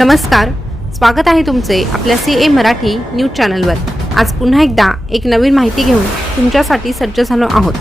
नमस्कार स्वागत आहे तुमचे आपल्या सी ए मराठी न्यूज चॅनलवर. आज पुन्हा एकदा एक नवीन माहिती घेऊन तुमच्यासाठी सज्ज झालो आहोत.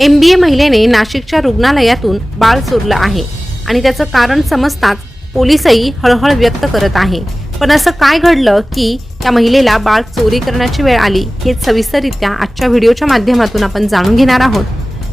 एम बी ए महिलेने नाशिकच्या रुग्णालयातून बाळ चोरलं आहे आणि त्याचं कारण समजताच पोलिसही हळहळ व्यक्त करत आहे. पण असं काय घडलं की त्या महिलेला बाळ चोरी करण्याची वेळ आली हे सविस्तररित्या आजच्या व्हिडिओच्या माध्यमातून आपण जाणून घेणार आहोत.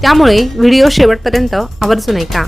त्यामुळे व्हिडिओ शेवटपर्यंत आवर्जून ऐका.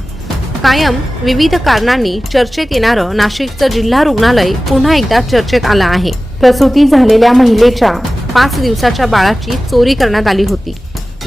कायम विविध कारणांनी चर्चेत येणारं नाशिकचं जिल्हा रुग्णालय पुन्हा एकदा चर्चेत आलं आहे. प्रसूती झालेल्या महिलेच्या पाच दिवसाच्या बाळाची चोरी करण्यात आली होती.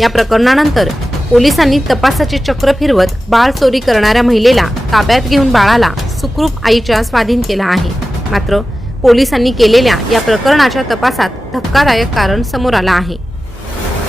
या प्रकरणानंतर पोलिसांनी तपासाचे चक्र फिरवत बाळ चोरी करणाऱ्या महिलेला ताब्यात घेऊन बाळाला सुखरूप आईच्या स्वाधीन केला आहे. मात्र पोलिसांनी केलेल्या या प्रकरणाच्या तपासात धक्कादायक कारण समोर आलं आहे.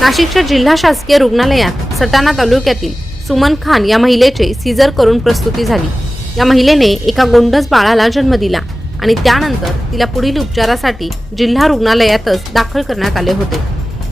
नाशिकच्या जिल्हा शासकीय रुग्णालयात सटाणा तालुक्यातील सुमन खान या महिलेचे सीझर करून प्रस्तुती झाली. या महिलेने एका गोंडस बाळाला जन्म दिला आणि त्यानंतर तिला पुढील उपचारासाठी जिल्हा रुग्णालयातच दाखल करण्यात आले होते.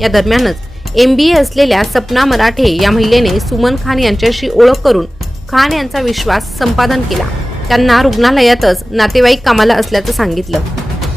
या दरम्यानच एम बी ए असलेल्या सपना मराठे या महिलेने सुमन खान यांच्याशी ओळख करून खान यांचा विश्वास संपादन केला. त्यांना रुग्णालयातच नातेवाईक कामाला असल्याचं सांगितलं.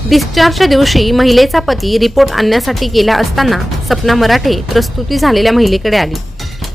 डिस्चार्जच्या दिवशी महिलेचा पती रिपोर्ट आणण्यासाठी गेला असताना सपना मराठे प्रस्तुती झालेल्या महिलेकडे आली.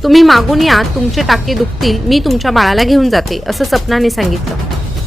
तुम्ही मागून या तुमचे टाके दुखतील मी तुमच्या बाळाला घेऊन जाते असं सपनाने सांगितलं.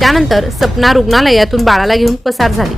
त्यानंतर सपना रुग्णालयातून बाळाला घेऊन पसार झाली.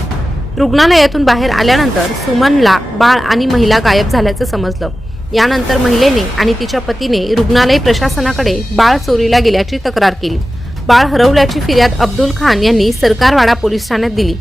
रुग्णालयातून बाहेर आल्यानंतर सुमनला बाळ आणि महिला गायब झाल्याचं समजलं. यानंतर महिलेने आणि तिच्या पतीने रुग्णालय प्रशासनाकडे बाळ चोरीला गेल्याची तक्रार केली. बाळ हरवल्याची फिर्याद अब्दुल खान यांनी सरकारवाडा पोलीस ठाण्यात दिली.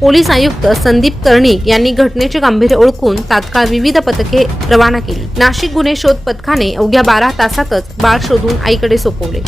पोलीस आयुक्त संदीप कर्णिक यांनी घटनेचे गांभीर्य ओळखून तात्काळ विविध पथके रवाना केली. नाशिक गुन्हे शोध पथकाने अवघ्या बारा तासातच बाळ शोधून आईकडे सोपवले.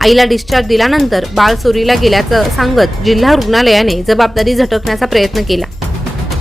आईला डिस्चार्ज दिल्यानंतर बाळ चोरीला गेल्याचं सांगत जिल्हा रुग्णालयाने जबाबदारी झटकण्याचा प्रयत्न केला.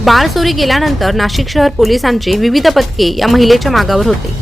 बाळ चोरी गेल्यानंतर नाशिक शहर पोलिसांचे विविध पथके या महिलेच्या मागावर होते.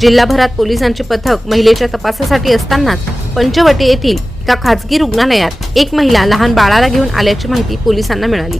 जिल्हाभरात पोलिसांचे पथक महिलेच्या तपासासाठी असतानाच पंचवटी येथील एका खाजगी रुग्णालयात एक महिला लहान बाळाला घेऊन आल्याची माहिती पोलिसांना मिळाली.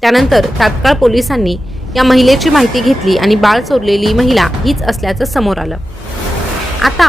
त्यानंतर तात्काळ पोलिसांनी या महिलेची माहिती घेतली आणि बाळ चोरलेली महिला हीच असल्याचं समोर आलं. आता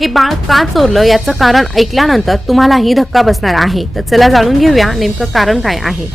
हे बाळ का चोरलं याचं कारण ऐकल्यानंतर तुम्हालाही धक्का बसणार आहे. तर चला जाणून घेऊया नेमकं कारण काय आहे.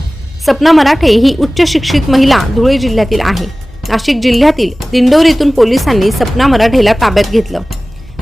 सपना मराठे ही उच्च शिक्षित महिला धुळे जिल्ह्यातील आहे. नाशिक जिल्ह्यातील दिंडोरीतून पोलिसांनी सपना मराठेला ताब्यात घेतलं.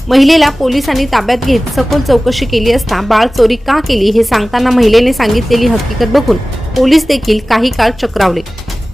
महिलेला पोलिसांनी ताब्यात घेत सखोल चौकशी केली असता बाळ चोरी का केली हे सांगताना महिलेने सांगितलेली हकीकत बघून पोलीस देखील काही काळ चक्रावले.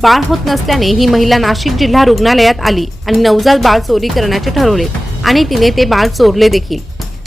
बाळ होत नसल्याने ही महिला नाशिक जिल्हा रुग्णालयात आली आणि नवजात बाळ चोरी करण्याचे ठरवले आणि तिने ते बाळ चोरले देखील.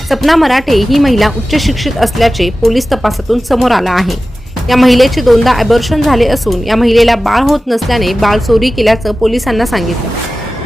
सपना मराठे ही महिला उच्च शिक्षित असल्याचे पोलीस तपासातून समोर आला आहे. या महिलेचे दोनदा अबॉर्शन झाले असून या महिलेला बाळ होत नसल्याने बाळ चोरी केल्याचं पोलिसांना सांगितलं.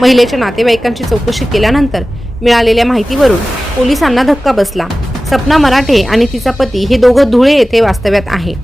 महिलेच्या नातेवाईकांची चौकशी केल्यानंतर मिळालेल्या माहितीवरून पोलिसांना धक्का बसला. सपना मराठे आणि तिचा पती हे दोघं धुळे येथे वास्तव्यात आहे.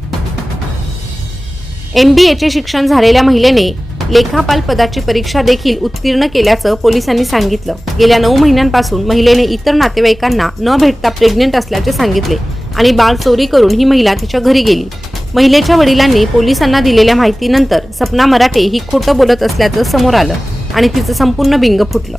एम बी एचे शिक्षण झालेल्या महिलेने लेखापाल पदाची परीक्षा देखील उत्तीर्ण केल्याचं पोलिसांनी सांगितलं. गेल्या नऊ महिन्यांपासून महिलेने इतर नातेवाईकांना न भेटता प्रेग्नेंट असल्याचे सांगितले आणि बाळ चोरी करून ही महिला तिच्या घरी गेली. महिलेच्या वडिलांनी पोलिसांना दिलेल्या माहितीनंतर सपना मराठे ही खोटं बोलत असल्याचं समोर आलं आणि तिचं संपूर्ण बिंग फुटलं.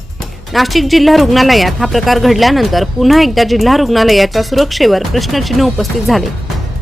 नाशिक जिल्हा रुग्णालयात हा प्रकार घडल्यानंतर पुन्हा एकदा जिल्हा रुग्णालयाच्या सुरक्षेवर प्रश्नचिन्ह उपस्थित झाले.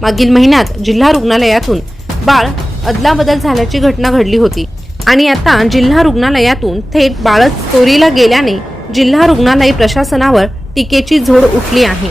मागील महिन्यात जिल्हा रुग्णालयातून बाळ अदलाबदल झाल्याची घटना घडली होती आणि आता जिल्हा रुग्णालयातून थेट बाळच चोरीला गेल्याने जिल्हा रुग्णालय प्रशासनावर टीकेची झोड उठली आहे.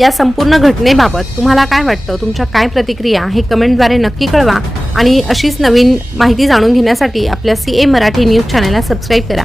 या संपूर्ण घटनेबाबत तुम्हाला काय वाटतं? तुमच्या काय प्रतिक्रिया हे कमेंटद्वारे नक्की कळवा आणि अशीच नवीन माहिती जाणून घेण्यासाठी आपल्या सी ए मराठी न्यूज चॅनलला सबस्क्राईब करा.